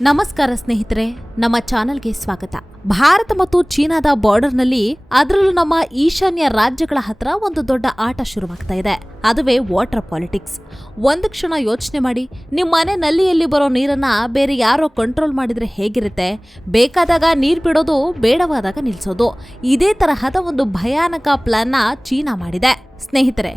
ನಮಸ್ಕಾರ ಸ್ನೇಹಿತರೆ, ನಮ್ಮ ಚಾನೆಲ್ಗೆ ಸ್ವಾಗತ. ಭಾರತ ಮತ್ತು ಚೀನಾದ ಬಾರ್ಡರ್ನಲ್ಲಿ ಅದರಲ್ಲೂ ನಮ್ಮ ಈಶಾನ್ಯ ರಾಜ್ಯಗಳ ಹತ್ರ ಒಂದು ದೊಡ್ಡ ಆಟ ಶುರುವಾಗ್ತಾ ಇದೆ. ಅದುವೇ ವಾಟರ್ ಪಾಲಿಟಿಕ್ಸ್. ಒಂದು ಕ್ಷಣ ಯೋಚನೆ ಮಾಡಿ ನಿಮ್ಮ ಮನೆ ನಲ್ಲಿಯಲ್ಲಿ ಬರೋ ನೀರನ್ನ ಬೇರೆ ಯಾರೋ ಕಂಟ್ರೋಲ್ ಮಾಡಿದ್ರೆ ಹೇಗಿರುತ್ತೆ? ಬೇಕಾದಾಗ ನೀರು ಬಿಡೋದು, ಬೇಡವಾದಾಗ ನಿಲ್ಸೋದು. ಇದೇ ತರಹದ ಒಂದು ಭಯಾನಕ ಪ್ಲಾನ್ನ ಚೀನಾ ಮಾಡಿದೆ. ಸ್ನೇಹಿತರೆ,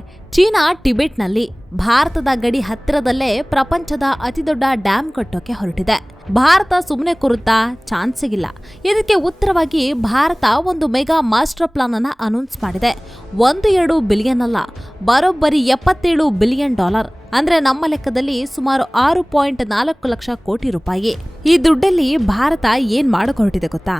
ಚೀನಾ ಟಿಬೆಟ್ನಲ್ಲಿ ಭಾರತದ ಗಡಿ ಹತ್ತಿರದಲ್ಲೇ ಪ್ರಪಂಚದ ಅತಿದೊಡ್ಡ ಡ್ಯಾಮ್ ಕಟ್ಟೋಕೆ ಹೊರಟಿದೆ. ಭಾರತ ಸುಮ್ಮನೆ ಕೂರುತ್ತಾ ಚಾನ್ಸಿಗಿಲ್ಲ ಇದಕ್ಕೆ ಉತ್ತರವಾಗಿ ಭಾರತ ಒಂದು ಮೆಗಾ ಮಾಸ್ಟರ್ ಪ್ಲಾನ್ ಅನ್ನ ಅನೌನ್ಸ್ ಮಾಡಿದೆ. ಒಂದು ಎರಡು ಬಿಲಿಯನ್ ಅಲ್ಲ, ಬರೋಬ್ಬರಿ ಎಪ್ಪತ್ತೇಳು ಬಿಲಿಯನ್ ಡಾಲರ್. ಅಂದ್ರೆ ನಮ್ಮ ಲೆಕ್ಕದಲ್ಲಿ ಸುಮಾರು ಆರು ಪಾಯಿಂಟ್ ನಾಲ್ಕು ಲಕ್ಷ ಕೋಟಿ ರೂಪಾಯಿ. ಈ ದುಡ್ಡಲ್ಲಿ ಭಾರತ ಏನ್ ಮಾಡಕ್ ಗೊತ್ತಾ?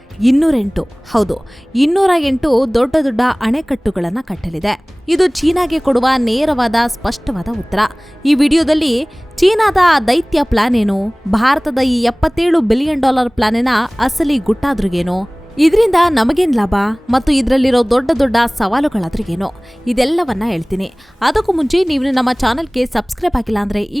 ಇನ್ನೂರೆಂಟು. ಹೌದು ಇನ್ನೂರ ಎಂಟು ದೊಡ್ಡ ದೊಡ್ಡ ಅಣೆಕಟ್ಟುಗಳನ್ನು ಕಟ್ಟಲಿದೆ. ಇದು ಚೀನಾಗೆ ಕೊಡುವ ನೇರವಾದ ಸ್ಪಷ್ಟವಾದ ಉತ್ತರ. ಈ ವಿಡಿಯೋದಲ್ಲಿ ಚೀನಾದ ದೈತ್ಯ ಪ್ಲಾನ್ ಏನು? ಭಾರತದ ಈ ಎಪ್ಪತ್ತೇಳು ಬಿಲಿಯನ್ ಡಾಲರ್ ಪ್ಲಾನಿನ ಅಸಲಿ ಗುಟ್ಟಾದ್ರಿಗೇನು? ಇದರಿಂದ ನಮಗೇನ್ ಲಾಭ? ಮತ್ತು ಇದರಲ್ಲಿರೋ ದೊಡ್ಡ ದೊಡ್ಡ ಸವಾಲುಗಳಾದ್ರೂ ಏನೋ? ಇದೆಲ್ಲವನ್ನ ಹೇಳ್ತೀನಿ. ಅದಕ್ಕೂ ಮುಂಚೆ ನೀವು ನಮ್ಮ ಚಾನಲ್ಗೆ ಸಬ್ಸ್ಕ್ರೈಬ್ ಆಗಿಲ್ಲ ಅಂದ್ರೆ ಈ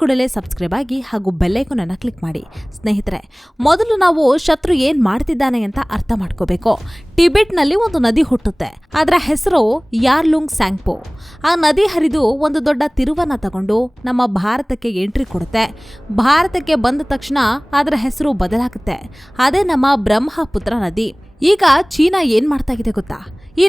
ಕೂಡಲೇ ಸಬ್ಸ್ಕ್ರೈಬ್ ಆಗಿ ಹಾಗೂ ಬೆಲ್ಲೈಕನನ್ನು ಕ್ಲಿಕ್ ಮಾಡಿ. ಸ್ನೇಹಿತರೆ, ಮೊದಲು ನಾವು ಶತ್ರು ಏನು ಮಾಡ್ತಿದ್ದಾನೆ ಅಂತ ಅರ್ಥ ಮಾಡ್ಕೋಬೇಕು. ಟಿಬೆಟ್ನಲ್ಲಿ ಒಂದು ನದಿ ಹುಟ್ಟುತ್ತೆ. ಅದರ ಹೆಸರು ಯಾರ್ಲುಂಗ್ ಸ್ಯಾಂಗ್ಪೋ. ಆ ನದಿ ಹರಿದು ಒಂದು ದೊಡ್ಡ ತಿರುವನ್ನ ತಗೊಂಡು ನಮ್ಮ ಭಾರತಕ್ಕೆ ಎಂಟ್ರಿ ಕೊಡುತ್ತೆ. ಭಾರತಕ್ಕೆ ಬಂದ ತಕ್ಷಣ ಅದರ ಹೆಸರು ಬದಲಾಗುತ್ತೆ. ಅದೇ ನಮ್ಮ ಬ್ರಹ್ಮಪುತ್ರ ನದಿ. ಈಗ ಚೀನಾ ಏನ್ ಮಾಡ್ತಾ ಇದೆ ಗೊತ್ತಾ? ಈ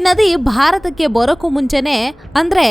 ನದಿ ಭಾರತಕ್ಕೆ ಬರೋಕ್ಕೂ ಮುಂಚೆನೆ ಅಂದ್ರೆ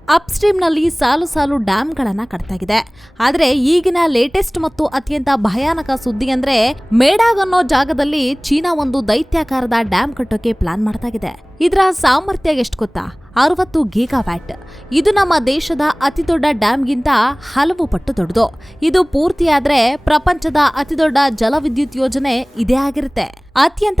ಅಪ್ಸ್ಟ್ರೀಮ್ನಲ್ಲಿ ಸಾಲು ಸಾಲು ಡ್ಯಾಮ್ಗಳನ್ನ ಕಟ್ತಾಗಿದೆ. ಆದ್ರೆ ಈಗಿನ ಲೇಟೆಸ್ಟ್ ಮತ್ತು ಅತ್ಯಂತ ಭಯಾನಕ ಸುದ್ದಿ ಅಂದ್ರೆ ಮೇಡಾಗ್ ಅನ್ನೋ ಜಾಗದಲ್ಲಿ ಚೀನಾ ಒಂದು ದೈತ್ಯಾಕಾರದ ಡ್ಯಾಮ್ ಕಟ್ಟೋಕೆ ಪ್ಲಾನ್ ಮಾಡ್ತಾಗಿದೆ. ಇದರ ಸಾಮರ್ಥ್ಯ ಎಷ್ಟು ಗೊತ್ತಾ? ಅರವತ್ತು ಗೀಗಾವ್ಯಾಟ್. ಇದು ನಮ್ಮ ದೇಶದ ಅತಿದೊಡ್ಡ ಡ್ಯಾಮ್ಗಿಂತ ಹಲವು ಪಟ್ಟು ದೊಡ್ಡದು. ಇದು ಪೂರ್ತಿಯಾದ್ರೆ ಪ್ರಪಂಚದ ಅತಿದೊಡ್ಡ ಜಲವಿದ್ಯುತ್ ಯೋಜನೆ ಇದೇ ಆಗಿರುತ್ತೆ. ಅತ್ಯಂತ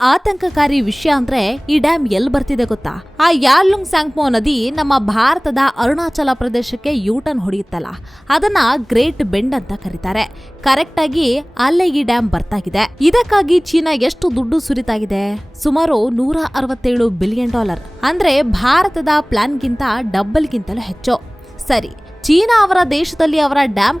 ಆತಂಕಕಾರಿ ವಿಷಯ ಅಂದ್ರೆ ಈ ಡ್ಯಾಮ್ ಎಲ್ಲಿ ಬರ್ತಿದೆ ಗೊತ್ತಾ? ಆ ಯಾರ್ಲುಂಗ್ ಸ್ಯಾಂಗ್ಮೋ ನದಿ ನಮ್ಮ ಭಾರತದ ಅರುಣಾಚಲ ಪ್ರದೇಶಕ್ಕೆ ಯೂಟರ್ನ್ ಹೊಡೆಯುತ್ತಲ್ಲ. ಅದನ್ನ ಗ್ರೇಟ್ ಬೆಂಡ್ ಅಂತ ಕರೀತಾರೆ. ಕರೆಕ್ಟ್ ಆಗಿ ಅಲ್ಲೇ ಈ ಡ್ಯಾಮ್ ಬರ್ತಾಗಿದೆ. ಇದಕ್ಕಾಗಿ ಚೀನಾ ಎಷ್ಟು ದುಡ್ಡು ಸುರಿತಾಗಿದೆ? ಸುಮಾರು ನೂರ ಅರವತ್ತೇಳು ಬಿಲಿಯನ್ ಡಾಲರ್. ಅಂದ್ರೆ ಭಾರತದ ಪ್ಲಾನ್ಗಿಂತ ಡಬ್ಬಲ್ಗಿಂತಲೂ ಹೆಚ್ಚು. ಸರಿ, ಚೀನಾ ಅವರ ದೇಶದಲ್ಲಿ ಅವರ ಡ್ಯಾಮ್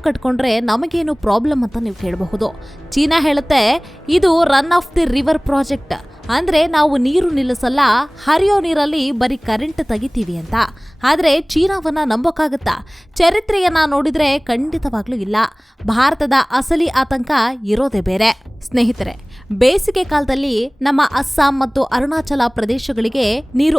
ಕಟ್ಕೊಂಡ್ರೆ ನಮಗೇನು ಪ್ರಾಬ್ಲಮ್ ಅಂತ ನೀವು ಕೇಳಬಹುದು. ಚೀನಾ ಹೇಳುತ್ತೆ, ಇದು run of the river project. ಅಂದ್ರೆ ನಾವು ನೀರು ನಿಲ್ಲಿಸಲ್ಲ, ಹರಿಯೋ ನೀರಲ್ಲಿ ಬರೀ ಕರೆಂಟ್ ತೆಗಿತೀವಿ ಅಂತ. ಆದರೆ ಚೀನಾವನ್ನ ನಂಬೋಕ್ಕಾಗತ್ತಾ ಚರಿತ್ರೆಯನ್ನ ನೋಡಿದ್ರೆ ಖಂಡಿತವಾಗ್ಲೂ ಇಲ್ಲ. ಭಾರತದ ಅಸಲಿ ಆತಂಕ ಇರೋದೇ ಬೇರೆ. ಸ್ನೇಹಿತರೆ ಬೇಸಿಗೆ ಕಾಲದಲ್ಲಿ ನಮ್ಮ ಅಸ್ಸಾಂ ಮತ್ತು ಅರುಣಾಚಲ ಪ್ರದೇಶಗಳಿಗೆ ನೀರು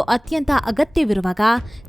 ಅತ್ಯಂತ ಅಗತ್ಯವಿರುವಾಗ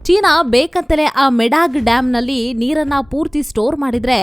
ಚೀನಾ ಬೇಕಂತಲೇ ಆ ಮೆಡಾಗ್ ಡ್ಯಾಮ್ನಲ್ಲಿ ನೀರನ್ನ ಪೂರ್ತಿ ಸ್ಟೋರ್ ಮಾಡಿದ್ರೆ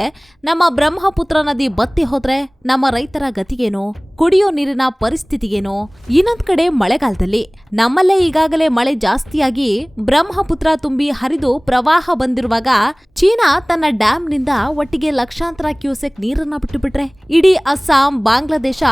ನಮ್ಮ ಬ್ರಹ್ಮಪುತ್ರ ನದಿ ಬತ್ತಿ ಹೋದ್ರೆ ನಮ್ಮ ರೈತರ ಗತಿಗೇನು? ಕುಡಿಯೋ ನೀರಿನ ಪರಿಸ್ಥಿತಿಗೇನು? ಇನ್ನೊಂದ್ ಕಡೆ ಮಳೆಗಾಲದಲ್ಲಿ ನಮ್ಮಲ್ಲೇ ಈಗಾಗಲೇ ಮಳೆ ಜಾಸ್ತಿಯಾಗಿ ಬ್ರಹ್ಮಪುತ್ರ ತುಂಬಿ ಹರಿದು ಪ್ರವಾಹ ಬಂದಿರುವಾಗ ಚೀನಾ ತನ್ನ ಡ್ಯಾಂನಿಂದ ಒಟ್ಟಿಗೆ ಲಕ್ಷಾಂತರ ಕ್ಯೂಸೆಕ್ ನೀರನ್ನ ಬಿಟ್ಟುಬಿಟ್ರೆ, ಇಡೀ ಅಸ್ಸಾಂ, ಬಾಂಗ್ಲಾದೇಶ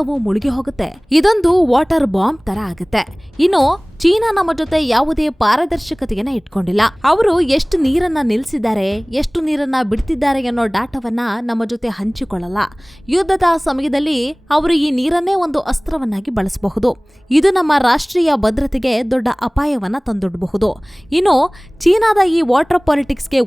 ಎಲ್ಲವೂ ಮುಳುಗಿ ಹೋಗುತ್ತೆ. ಇದೊಂದು ವಾಟರ್ ಬಾಂಬ್ ತರ ಆಗುತ್ತೆ. ಇನ್ನು ಚೀನಾ ನಮ್ಮ ಜೊತೆ ಯಾವುದೇ ಪಾರದರ್ಶಕತೆಯನ್ನ ಇಟ್ಕೊಂಡಿಲ್ಲ. ಅವರು ಎಷ್ಟು ನೀರನ್ನ ನಿಲ್ಲಿಸಿದ್ದಾರೆ ಎಷ್ಟು ನೀರನ್ನ ಬಿಡ್ತಿದ್ದಾರೆ ಅನ್ನೋ ಡಾಟಾವನ್ನ ನಮ್ಮ ಜೊತೆ ಹಂಚಿಕೊಳ್ಳಲ್ಲ. ಯುದ್ಧದ ಸಮಯದಲ್ಲಿ ಅವರು ಈ ನೀರನ್ನೇ ಒಂದು ಅಸ್ತ್ರವನ್ನಾಗಿ ಬಳಸಬಹುದು. ಇದು ನಮ್ಮ ರಾಷ್ಟ್ರೀಯ ಭದ್ರತೆಗೆ ದೊಡ್ಡ ಅಪಾಯವನ್ನ ತಂದೊಡ್ಡಬಹುದು ಇನ್ನು ಚೀನಾದ ಈ ವಾಟರ್ ಪಾಲಿಟಿಕ್ಸ್ಗೆ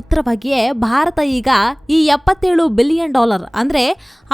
ಉತ್ತರವಾಗಿಯೇ ಭಾರತ ಈಗ ಈ ಎಪ್ಪತ್ತೇಳು ಬಿಲಿಯನ್ ಡಾಲರ್ ಅಂದ್ರೆ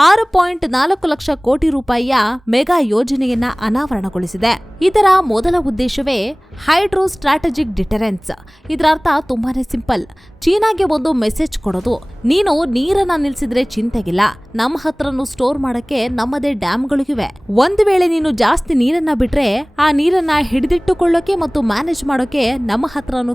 ಆರು ಪಾಯಿಂಟ್ ನಾಲ್ಕು ಲಕ್ಷ ಕೋಟಿ ರೂಪಾಯಿಯ ಮೆಗಾ ಯೋಜನೆಯನ್ನ ಅನಾವರಣಗೊಳಿಸಿದೆ. ಇದರ ಮೊದಲ ಉದ್ದೇಶವೇ ಹೈಡ್ರೋ ಸ್ಟ್ರಾಟಜಿಕ್ ಡಿಟರೆನ್ಸ್. ಇದರ ಅರ್ಥ ತುಂಬಾನೇ ಸಿಂಪಲ್. ಚೀನಾಗೆ ಒಂದು ಮೆಸೇಜ್ ಕೊಡೋದು, ನೀನು ನೀರನ್ನ ನಿಲ್ಸಿದ್ರೆ ಚಿಂತೆಗಿಲ್ಲ. ನಮ್ಮ ಹತ್ರನೂ ಸ್ಟೋರ್ ಮಾಡಕ್ಕೆ ನಮ್ಮದೇ ಡ್ಯಾಮ್ಗಳಿಗಿವೆ ಒಂದು ವೇಳೆ ನೀನು ಜಾಸ್ತಿ ನೀರನ್ನ ಬಿಟ್ರೆ, ಆ ನೀರನ್ನ ಹಿಡಿದಿಟ್ಟುಕೊಳ್ಳೋಕೆ ಮತ್ತು ಮ್ಯಾನೇಜ್ ಮಾಡೋಕೆ ನಮ್ಮ ಹತ್ರನೂ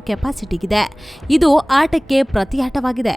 ಕೆಪಾಸಿಟಿಗಿದೆ. ಇದು ಆಟಕ್ಕೆ ಪ್ರತಿಯಾಟವಾಗಿದೆ.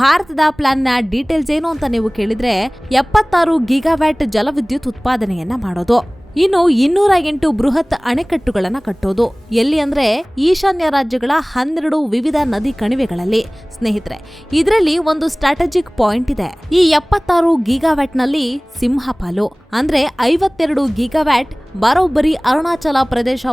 ಭಾರತದ ಪ್ಲಾನ್ನ ಡೀಟೇಲ್ಸ್ ಏನು ಅಂತ ನೀವು ಕೇಳಿದ್ರೆ, ಎಪ್ಪತ್ತಾರು ಗಿಗಾವ್ಯಾಟ್ ಜಲವಿದ್ಯುತ್ ಉತ್ಪಾದನೆಯನ್ನ ಮಾಡೋದು. ಇನ್ನು ಇನ್ನೂರ ಎಂಟು ಬೃಹತ್ ಅಣೆಕಟ್ಟುಗಳನ್ನು ಕಟ್ಟೋದು. ಎಲ್ಲಿ ಅಂದ್ರೆ ಈಶಾನ್ಯ ರಾಜ್ಯಗಳ ಹನ್ನೆರಡು ವಿವಿಧ ನದಿ ಕಣಿವೆಗಳಲ್ಲಿ. ಸ್ನೇಹಿತರೆ, ಇದರಲ್ಲಿ ಒಂದು ಸ್ಟ್ರಾಟಜಿಕ್ ಪಾಯಿಂಟ್ ಇದೆ. ಈ ಎಪ್ಪತ್ತಾರು ಗೀಗಾವ್ಯಾಟ್ನಲ್ಲಿ ಸಿಂಹಪಾಲು. ಅಂದ್ರೆ ಐವತ್ತೆರಡು ಗಿಗಾವ್ಯಾಟ್ ಬರೋಬ್ಬರಿ ಅರುಣಾಚಲ ಪ್ರದೇಶ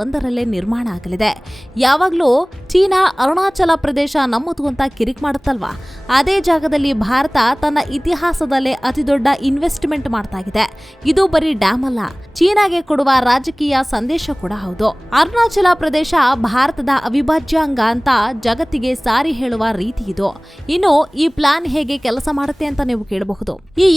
ಒಂದರಲ್ಲೇ ನಿರ್ಮಾಣ ಆಗಲಿದೆ. ಯಾವಾಗಲೂ ಚೀನಾ ಅರುಣಾಚಲ ಪ್ರದೇಶ ನಮ್ಮದು ಅಂತ ಕಿರಿಕ್ ಮಾಡುತ್ತಲ್ವಾ? ಅದೇ ಜಾಗದಲ್ಲಿ ಭಾರತ ತನ್ನ ಇತಿಹಾಸದಲ್ಲೇ ಅತಿದೊಡ್ಡ ಇನ್ವೆಸ್ಟ್ಮೆಂಟ್ ಮಾಡ್ತಾ ಇದೆ ಇದು ಬರೀ ಡ್ಯಾಮ್ ಅಲ್ಲ, ಚೀನಾಗೆ ಕೊಡುವ ರಾಜಕೀಯ ಸಂದೇಶ ಕೂಡ ಹೌದು. ಅರುಣಾಚಲ ಪ್ರದೇಶ ಭಾರತದ ಅವಿಭಾಜ್ಯ ಅಂಗ ಅಂತ ಜಗತ್ತಿಗೆ ಸಾರಿ ಹೇಳುವ ರೀತಿ ಇದು. ಇನ್ನು ಈ ಪ್ಲಾನ್ ಹೇಗೆ ಕೆಲಸ ಮಾಡುತ್ತೆ ಅಂತ ನೀವು ಕೇಳಬಹುದು. ಈ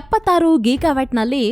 ಎಪ್ಪತ್ತಾರು ನಲ್ಲಿ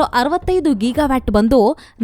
ಸುಮಾರು ಅರವತ್ತೈದು ಗೀಗಾವ್ಯಾಟ್ ಬಂದು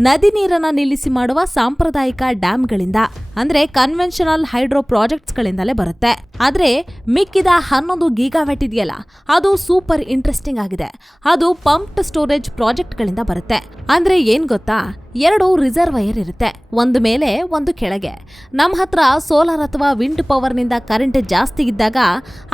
ನದಿ ನೀರನ್ನ ನಿಲ್ಲಿಸಿ ಮಾಡುವ ಸಾಂಪ್ರದಾಯಿಕ ಡ್ಯಾಮ್ಗಳಿಂದ, ಅಂದ್ರೆ ಕನ್ವೆನ್ಷನಲ್ ಹೈಡ್ರೋ ಪ್ರಾಜೆಕ್ಟ್ಸ್ ಗಳಿಂದಲೇ ಬರುತ್ತೆ. ಆದ್ರೆ ಮಿಕ್ಕಿದ ಹನ್ನೊಂದು ಗೀಗಾವ್ಯಾಟ್ ಇದೆಯಲ್ಲ, ಅದು ಸೂಪರ್ ಇಂಟ್ರೆಸ್ಟಿಂಗ್ ಆಗಿದೆ. ಅದು ಪಂಪ್ಡ್ ಸ್ಟೋರೇಜ್ ಪ್ರಾಜೆಕ್ಟ್ ಗಳಿಂದ ಬರುತ್ತೆ. ಅಂದ್ರೆ ಏನ್ ಗೊತ್ತಾ? ಎರಡು ರಿಸರ್ವಯರ್ ಇರುತ್ತೆ. ಒಂದು ಮೇಲೆ, ಒಂದು ಕೆಳಗೆ. ನಮ್ಮ ಹತ್ರ ಸೋಲಾರ್ ಅಥವಾ ವಿಂಡ್ ಪವರ್ನಿಂದ ಕರೆಂಟ್ ಜಾಸ್ತಿ ಇದ್ದಾಗ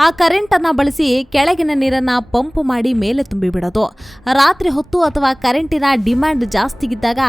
ಆ ಕರೆಂಟ್ ಅನ್ನ ಬಳಸಿ ಕೆಳಗಿನ ನೀರನ್ನ ಪಂಪ್ ಮಾಡಿ ಮೇಲೆ ತುಂಬಿಬಿಡೋದು. ರಾತ್ರಿ ಹೊತ್ತು ಅಥವಾ ಕರೆಂಟಿನ ಡಿಮ್ಯಾಂಡ್ ಜಾಸ್ತಿ ಇದ್ದಾಗ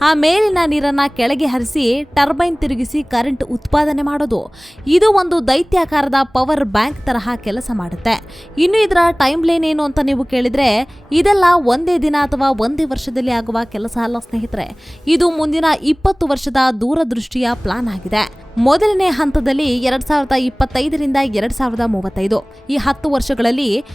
ಆ ಮೇಲಿನ ನೀರನ್ನ ಕೆಳಗೆ ಹರಿಸಿ ಟರ್ಬೈನ್ ತಿರುಗಿಸಿ ಕರೆಂಟ್ ಉತ್ಪಾದನೆ ಮಾಡೋದು. ಇದು ಒಂದು ದೈತ್ಯಾಕಾರದ ಪವರ್ ಬ್ಯಾಂಕ್ ತರಹ ಕೆಲಸ ಮಾಡುತ್ತೆ. ಇನ್ನು ಇದರ ಟೈಮ್ ಲೈನ್ ಏನು ಅಂತ ನೀವು ಕೇಳಿದ್ರೆ, ಇದೆಲ್ಲ ಒಂದೇ ದಿನ ಅಥವಾ ಒಂದೇ ವರ್ಷದಲ್ಲಿ ಆಗುವ ಕೆಲಸ ಅಲ್ಲ ಸ್ನೇಹಿತರೆ. ಇದು ಮುಂದಿನ ಇಪ್ಪತ್ತು ವರ್ಷದ ದೂರದೃಷ್ಟಿಯ ಪ್ಲಾನ್ ಆಗಿದೆ. ಮೊದಲನೇ ಹಂತದಲ್ಲಿ ಎರಡ್ ಸಾವಿರದ ಇಪ್ಪತ್ತೈದರಿಂದ ಎರಡ್ ಸಾವಿರದ ಮೂವತ್ತೈದು. ಈ ಹತ್ತು ವರ್ಷಗಳಲ್ಲಿ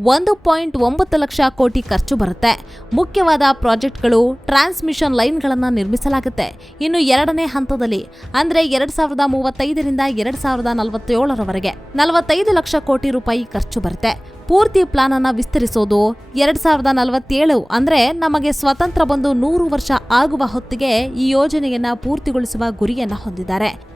ಒಂದು ಪಾಯಿಂಟ್ ಒಂಬತ್ತು ಲಕ್ಷ ಕೋಟಿ ಖರ್ಚು ಬರುತ್ತೆ. ಮುಖ್ಯವಾದ ಪ್ರಾಜೆಕ್ಟ್ಗಳು, ಟ್ರಾನ್ಸ್ಮಿಷನ್ ಲೈನ್ಗಳನ್ನು ನಿರ್ಮಿಸಲಾಗುತ್ತೆ. ಇನ್ನು ಎರಡನೇ ಹಂತದಲ್ಲಿ, ಅಂದ್ರೆ ಎರಡ್ ಸಾವಿರದ ಮೂವತ್ತೈದರಿಂದ ಎರಡ್ ಸಾವಿರದ ನಲವತ್ತೇಳರವರೆಗೆ ನಲವತ್ತೈದು ಲಕ್ಷ ಕೋಟಿ ರೂಪಾಯಿ ಖರ್ಚು ಬರುತ್ತೆ. ಪೂರ್ತಿ ಪ್ಲಾನ್ ಅನ್ನ ವಿಸ್ತರಿಸೋದು ಎರಡ್ ಸಾವಿರದ ನಲವತ್ತೇಳು, ಅಂದ್ರೆ ನಮಗೆ ಸ್ವತಂತ್ರ ಬಂದು ನೂರು ವರ್ಷ ಆಗುವ ಹೊತ್ತಿಗೆ ಈ ಯೋಜನೆಯನ್ನ ಪೂರ್ತಿಗೊಳಿಸುವ ಗುರಿಯನ್ನ ಹೊಂದಿದ್ದಾರೆ.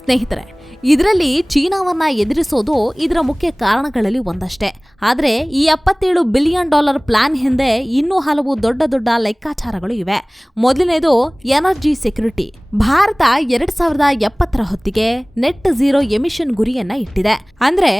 ಸ್ನೇಹಿತರೆ, ಇದರಲ್ಲಿ ಚೀನಾವನ್ನ ಎದುರಿಸೋದು ಇದರ ಮುಖ್ಯ ಕಾರಣಗಳಲ್ಲಿ ಒಂದಷ್ಟೇ. ಆದರೆ ಈ ಎಪ್ಪತ್ತೇಳು ಬಿಲಿಯನ್ ಡಾಲರ್ ಪ್ಲಾನ್ ಹಿಂದೆ ಇನ್ನೂ ಹಲವು ದೊಡ್ಡ ದೊಡ್ಡ ಲೆಕ್ಕಾಚಾರಗಳು ಇವೆ. ಮೊದಲನೇದು ಎನರ್ಜಿ ಸೆಕ್ಯುರಿಟಿ. ಭಾರತ ಎರಡ್ ಸಾವಿರದ ಎಪ್ಪತ್ತರ ಹೊತ್ತಿಗೆ ನೆಟ್ ಝೀರೋ ಎಮಿಷನ್ ಗುರಿಯನ್ನ ಇಟ್ಟಿದೆ. ಅಂದ್ರೆ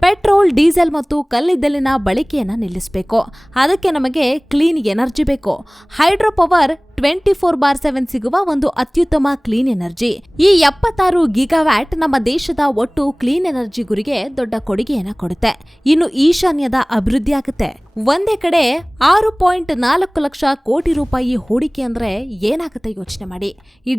ಪೆಟ್ರೋಲ್, ಡೀಸೆಲ್ ಮತ್ತು ಕಲ್ಲಿದ್ದಲಿನ ಬಳಕೆಯನ್ನು ನಿಲ್ಲಿಸಬೇಕು. ಅದಕ್ಕೆ ನಮಗೆ ಕ್ಲೀನ್ ಎನರ್ಜಿ ಬೇಕು. Hydro power twenty four by seven ಸಿಗುವ ಒಂದು ಅತ್ಯುತ್ತಮ ಕ್ಲೀನ್ ಎನರ್ಜಿ. ಈ ಎಪ್ಪತ್ತಾರು ಗಿಗಾವ್ಯಾಟ್ ನಮ್ಮ ದೇಶದ ಒಟ್ಟು ಕ್ಲೀನ್ ಎನರ್ಜಿ ಗುರಿಗೆ ದೊಡ್ಡ ಕೊಡುಗೆಯನ್ನು ಕೊಡುತ್ತೆ. ಇನ್ನು ಈಶಾನ್ಯದ ಅಭಿವೃದ್ಧಿ ಆಗುತ್ತೆ ಒಂದೇ ಕಡೆ ಆರು ಪಾಯಿಂಟ್ ನಾಲ್ಕು ಲಕ್ಷ ಕೋಟಿ ರೂಪಾಯಿ ಹೂಡಿಕೆ ಅಂದರೆ ಏನಾಗುತ್ತೆ ಯೋಚನೆ ಮಾಡಿ. ಈ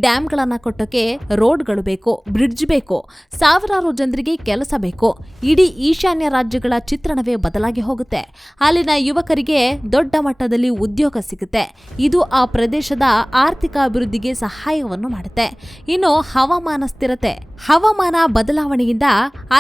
ಡ್ಯಾಮ್ಗಳನ್ನು ಕೊಟ್ಟಕ್ಕೆ ರೋಡ್ಗಳು ಬೇಕು, ಬ್ರಿಡ್ಜ್ ಬೇಕು, ಸಾವಿರಾರು ಜನರಿಗೆ ಕೆಲಸ ಬೇಕು. ಇಡೀ ಈಶಾನ್ಯ ರಾಜ್ಯಗಳ ಚಿತ್ರಣವೇ ಬದಲಾಗಿ ಹೋಗುತ್ತೆ. ಅಲ್ಲಿನ ಯುವಕರಿಗೆ ದೊಡ್ಡ ಮಟ್ಟದಲ್ಲಿ ಉದ್ಯೋಗ ಸಿಗುತ್ತೆ. ಇದು ಆ ಪ್ರದೇಶದ ಆರ್ಥಿಕ ಅಭಿವೃದ್ಧಿಗೆ ಸಹಾಯವನ್ನು ಮಾಡುತ್ತೆ. ಇನ್ನು ಹವಾಮಾನ ಸ್ಥಿರತೆ, ಹವಾಮಾನ ಬದಲಾವಣೆಯಿಂದ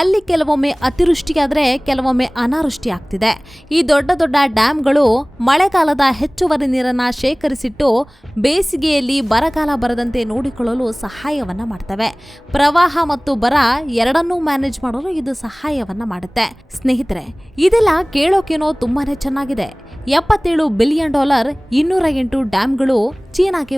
ಅಲ್ಲಿ ಕೆಲವೊಮ್ಮೆ ಅತಿವೃಷ್ಟಿಯಾದರೆ ಕೆಲವೊಮ್ಮೆ ಅನಾವೃಷ್ಟಿ ಆಗ್ತಿದೆ ಈ ದೊಡ್ಡ ದೊಡ್ಡ ಡ್ಯಾಮ್ಗಳು ಮಳೆಗಾಲದ ಹೆಚ್ಚುವರಿ ನೀರನ್ನು ಶೇಖರಿಸಿಟ್ಟು ಬೇಸಿಗೆಯಲ್ಲಿ ಬರಗಾಲ ಬರದಂತೆ ನೋಡಿಕೊಳ್ಳಲು ಸಹಾಯವನ್ನು ಮಾಡ್ತವೆ. ಪ್ರವಾಹ ಮತ್ತು ಬರ ಎರಡನ್ನೂ ಮ್ಯಾನೇಜ್ ಮಾಡಲು ಇದು ಸಹಾಯವನ್ನು ಮಾಡುತ್ತೆ. ಸ್ನೇಹಿತರೆ, ಇದೆಲ್ಲ ಕೇಳೋಕೇನೋ ತುಂಬಾನೇ ಚೆನ್ನಾಗಿದೆ. ಎಪ್ಪತ್ತೇಳು ಬಿಲಿಯನ್ ಡಾಲರ್ ಇನ್ನೂರ ಎಂಟು ಡ್ಯಾಮ್ಗಳು ಚೀನಾಗೆ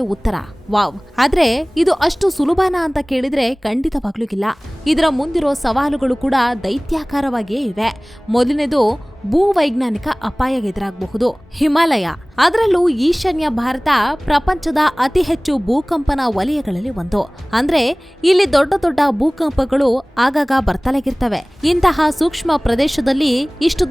ಉತ್ತರ. ವಾವ್! ಆದ್ರೆ ಇದು ಅಷ್ಟು ಸುಲಭನಾ ಅಂತ ಕೇಳಿದ್ರೆ ಖಂಡಿತವಾಗ್ಲೂ ಇಲ್ಲ. ಇದರ ಮುಂದಿರೋ ಸವಾಲುಗಳು ಕೂಡ ದೈತ್ಯಾಕಾರವಾಗಿಯೇ ಇವೆ. ಮೊದಲನೇದು ಭೂವೈಜ್ಞಾನಿಕ ಅಪಾಯ ಎದುರಾಗಬಹುದು. ಹಿಮಾಲಯ. ಅದರಲ್ಲೂ ಈಶಾನ್ಯ ಭಾರತ ಪ್ರಪಂಚದ ಅತಿ ಹೆಚ್ಚು ಭೂಕಂಪನ ವಲಯಗಳಲ್ಲಿ ಒಂದು. ಅಂದ್ರೆ ಇಲ್ಲಿ ದೊಡ್ಡ ದೊಡ್ಡ ಭೂಕಂಪಗಳು ಆಗಾಗ ಬರ್ತಲೇಗಿರ್ತವೆ. ಇಂತಹ ಸೂಕ್ಷ್ಮ ಪ್ರದೇಶದಲ್ಲಿ ಇಷ್ಟು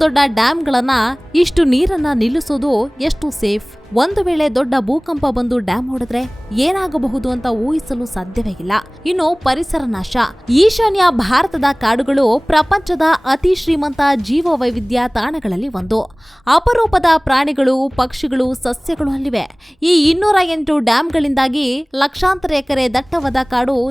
ದೊಡ್ಡ ಡ್ಯಾಮ್ಗಳನ್ನ, ಇಷ್ಟು ನೀರನ್ನ ನಿಲ್ಲಿಸೋದು ಎಷ್ಟು ಸೇಫ್? ಒಂದು ವೇಳೆ ದೊಡ್ಡ ಭೂಕಂಪ ಬಂದು ಡ್ಯಾಮ್ ಹೊಡೆದ್ರೆ ಏನಾಗಬಹುದು ಅಂತ ಊಹಿಸಲು ಸಾಧ್ಯವೇ ಇಲ್ಲ. ಇನ್ನು ಪರಿಸರ ನಾಶ. ಈಶಾನ್ಯ ಭಾರತದ ಕಾಡುಗಳು ಪ್ರಪಂಚದ ಅತಿ ಶ್ರೀಮಂತ ಜೀವ ವೈವಿಧ್ಯ ತಾಣಗಳಲ್ಲಿ ಒಂದು. ಅಪರೂಪದ ಪ್ರಾಣಿಗಳು, ಪಕ್ಷಿಗಳು ಸಸ್ಯಗಳು ಅಲ್ಲಿವೆ. ಈ ಇನ್ನೂರ ಎಂಟು ಡ್ಯಾಂಗಳಿಂದಾಗಿ ಲಕ್ಷಾಂತರ ಎಕರೆ ದಟ್ಟವಾದ ಕಾಡು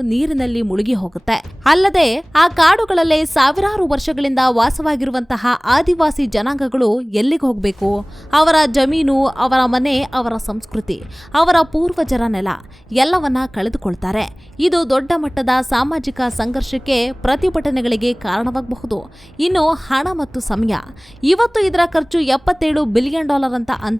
ನೀರಿನಲ್ಲಿ ಮುಳುಗಿ ಹೋಗುತ್ತೆ. ಅಲ್ಲದೆ, ಆ ಕಾಡುಗಳಲ್ಲೇ ಸಾವಿರಾರು ವರ್ಷಗಳಿಂದ ವಾಸವಾಗಿರುವಂತಹ ಆದಿವಾಸಿ ಜನಾಂಗಗಳು ಎಲ್ಲಿಗೆ ಹೋಗಬೇಕು? ಅವರ ಜಮೀನು, ಅವರ ಮನೆ, ಅವರ ಸಂಸ್ಕೃತಿ, ಅವರ ಪೂರ್ವಜರ ನೆಲ, ಎಲ್ಲವನ್ನ ಕಳೆದುಕೊಳ್ತಾರೆ. ಇದು ದೊಡ್ಡ ಮಟ್ಟದ ಸಾಮಾಜಿಕ ಸಂಘರ್ಷಕ್ಕೆ ಪ್ರತಿಭಟನೆಗಳಿಗೆ ಕಾರಣವಾಗಬಹುದು. ಇನ್ನು ಹಣ ಮತ್ತು ಸಮಯ. ಇವತ್ತು ಇದರ ಖರ್ಚು ಎಪ್ಪತ್ತೇಳು ಬಿಲಿಯನ್ ಡಾಲರ್ ಅಂತ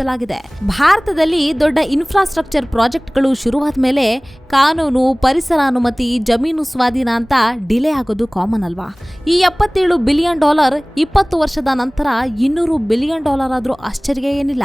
ಅಂದಾಜಿಸಲಾಗಿದೆ ಭಾರತದಲ್ಲಿ ದೊಡ್ಡ ಇನ್ಫ್ರಾಸ್ಟ್ರಕ್ಚರ್ ಪ್ರಾಜೆಕ್ಟ್ಗಳು ಶುರುವಾದ ಮೇಲೆ ಕಾನೂನು, ಪರಿಸರ ಅನುಮತಿ, ಜಮೀನು ಸ್ವಾಧೀನ ಅಂತ ಡಿಲೇ ಆಗೋದು ಕಾಮನ್ ಅಲ್ವಾ? ಈ ಎಪ್ಪತ್ತೇಳು ಬಿಲಿಯನ್ ಡಾಲರ್ ಇಪ್ಪತ್ತು ವರ್ಷದ ನಂತರ ಇನ್ನೂರು ಬಿಲಿಯನ್ ಡಾಲರ್ ಆದರೂ ಆಶ್ಚರ್ಯ ಏನಿಲ್ಲ.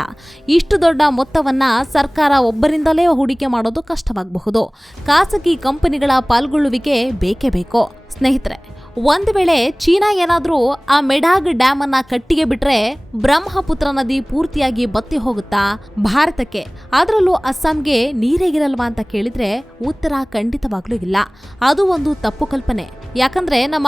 ಇಷ್ಟು ದೊಡ್ಡ ಮೊತ್ತವನ್ನ ಸರ್ಕಾರ ಒಬ್ಬರಿಂದಲೇ ಹೂಡಿಕೆ ಮಾಡೋದು ಕಷ್ಟವಾಗಬಹುದು. ಖಾಸಗಿ ಕಂಪನಿಗಳ ಪಾಲ್ಗೊಳ್ಳುವಿಕೆ ಬೇಕೇ ಬೇಕು. ಸ್ನೇಹಿತರೆ ಒಂದು ವೇಳೆ ಚೀನಾ ಏನಾದರೂ ಆ ಮೆಡಾಗ್ ಡ್ಯಾಮ್ ಅನ್ನ ಕಟ್ಟಿಗೆ ಬಿಟ್ರೆ ಬ್ರಹ್ಮಪುತ್ರ ನದಿ ಪೂರ್ತಿಯಾಗಿ ಬತ್ತಿ ಹೋಗುತ್ತಾ? ಭಾರತಕ್ಕೆ. ಅದರಲ್ಲೂ ಅಸ್ಸಾಂಗೆ ನೀರೇ ಇರಲ್ವಾ ಅಂತ ಕೇಳಿದ್ರೆ ಉತ್ತರ ಖಂಡಿತವಾಗ್ಲೂ ಇಲ್ಲ. ಅದು ಒಂದು ತಪ್ಪು ಕಲ್ಪನೆ. ಯಾಕಂದ್ರೆ ನಮ್ಮ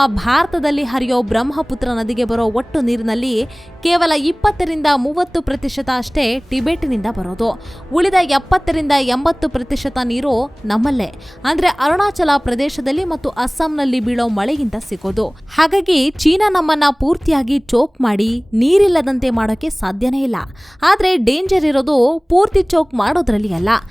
ಭಾರತದಲ್ಲಿ ಹರಿಯೋ ಬ್ರಹ್ಮಪುತ್ರ ನದಿಗೆ ಬರೋ ಒಟ್ಟು ನೀರಿನಲ್ಲಿ ಕೇವಲ ಇಪ್ಪತ್ತರಿಂದ ಮೂವತ್ತು ಪ್ರತಿಶತ ಅಷ್ಟೇ ಟಿಬೆಟ್ನಿಂದ ಬರೋದು. ಉಳಿದ ಎಪ್ಪತ್ತರಿಂದ ಎಂಬತ್ತು ಪ್ರತಿಶತ ನೀರು ನಮ್ಮಲ್ಲೇ. ಅಂದ್ರೆ ಅರುಣಾಚಲ ಪ್ರದೇಶದಲ್ಲಿ ಮತ್ತು ಅಸ್ಸಾಂನಲ್ಲಿ ಬೀಳೋ ಮಳೆಗಿಂತ ಸಿಗೋದು ಹಾಗಾಗಿ ಚೀನಾ ನಮ್ಮನ್ನ ಪೂರ್ತಿಯಾಗಿ ಚೋಕ್ ಮಾಡಿ ನೀರಿಲ್ಲದಂತೆ ಮಾಡೋಕೆ ಸಾಧ್ಯನೇ ಇಲ್ಲ. ಆದ್ರೆ ಡೇಂಜರ್ ಇರೋದು ಪೂರ್ತಿ ಚೋಕ್ ಮಾಡೋದ್ರಲ್ಲಿ ಅಲ್ಲ.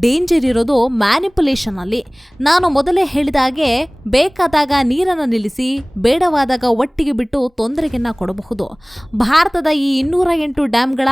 ಡೇಂಜರ್ ಇರೋದು ಮ್ಯಾನಿಪುಲೇಷನ್ ಅಲ್ಲಿ. ನಾನು ಮೊದಲೇ ಹೇಳಿದ ಹಾಗೆ ಬೇಕಾದಾಗ ನೀರನ್ನು ನಿಲ್ಲಿಸಿ, ಬೇಡವಾದಾಗ ಒಟ್ಟಿಗೆ ಬಿಟ್ಟು ತೊಂದರೆಯನ್ನ ಕೊಡಬಹುದು. ಭಾರತದ ಈ ಇನ್ನೂರ ಎಂಟು ಡ್ಯಾಂಗಳ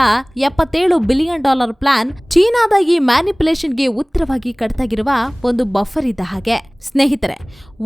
ಎಪ್ಪತ್ತೇಳು ಬಿಲಿಯನ್ ಡಾಲರ್ ಪ್ಲಾನ್ ಚೀನಾದ ಈ ಮ್ಯಾನಿಪುಲೇಷನ್ಗೆ ಉತ್ತರವಾಗಿ ಕಟ್ತಾಗಿರುವ ಒಂದು ಬಫರ್ ಇದ್ದ ಹಾಗೆ. ಸ್ನೇಹಿತರೆ,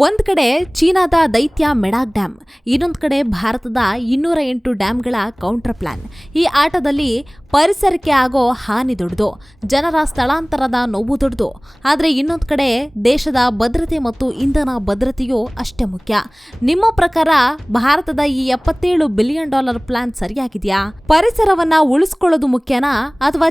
ಒಂದ್ ಕಡೆ ಚೀನಾದ ದೈತ್ಯ ಮೆಡಾಕ್ ಡ್ಯಾಮ್. ಇನ್ನೊಂದು ಕಡೆ ಭಾರತದ ಇನ್ನೂರ ಎಂಟು ಡ್ಯಾಮ್ಗಳ ಕೌಂಟರ್ ಪ್ಲಾನ್ ಈ ಆಟದಲ್ಲಿ ಪರಿಸರಕ್ಕೆ ಆಗೋ ಹಾನಿ ದೊಡ್ಡದು ಜನರ ಸ್ಥಳಾಂತರದ ನೋವು ದೊಡ್ಡದು ಆದರೆ ಇನ್ನೊಂದು ಕಡೆ ದೇಶದ ಭದ್ರತೆ ಮತ್ತು ಇಂಧನ ಭದ್ರತೆಯೂ ಅಷ್ಟೇ ಮುಖ್ಯ. ನಿಮ್ಮ ಪ್ರಕಾರ ಭಾರತದ ಈ ಎಪ್ಪತ್ತೇಳು ಬಿಲಿಯನ್ ಡಾಲರ್ ಪ್ಲಾನ್ ಸರಿಯಾಗಿದೆಯಾ? ಪರಿಸರವನ್ನ ಉಳಿಸ್ಕೊಳ್ಳೋದು ಮುಖ್ಯನಾ ಅಥವಾ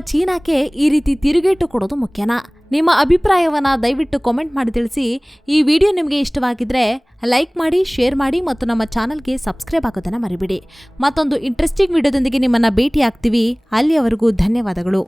ಚೀನಾಕ್ಕೆ ಈ ರೀತಿ ತಿರುಗೇಟು ಕೊಡೋದು ಮುಖ್ಯನಾ? ನಿಮ್ಮ ಅಭಿಪ್ರಾಯವನ್ನು ದಯವಿಟ್ಟು ಕಾಮೆಂಟ್ ಮಾಡಿ ತಿಳಿಸಿ. ಈ ವಿಡಿಯೋ ನಿಮಗೆ ಇಷ್ಟವಾಗಿದ್ದರೆ ಲೈಕ್ ಮಾಡಿ ಶೇರ್ ಮಾಡಿ ಮತ್ತು ನಮ್ಮ ಚಾನಲ್ಗೆ ಸಬ್ಸ್ಕ್ರೈಬ್ ಆಗೋದನ್ನು ಮರಿಬಿಡಿ. ಮತ್ತೊಂದು ಇಂಟ್ರೆಸ್ಟಿಂಗ್ ವಿಡಿಯೋದೊಂದಿಗೆ ನಿಮ್ಮನ್ನು ಭೇಟಿ ಆಗ್ತೀವಿ ಅಲ್ಲಿಯವರೆಗೂ ಧನ್ಯವಾದಗಳು.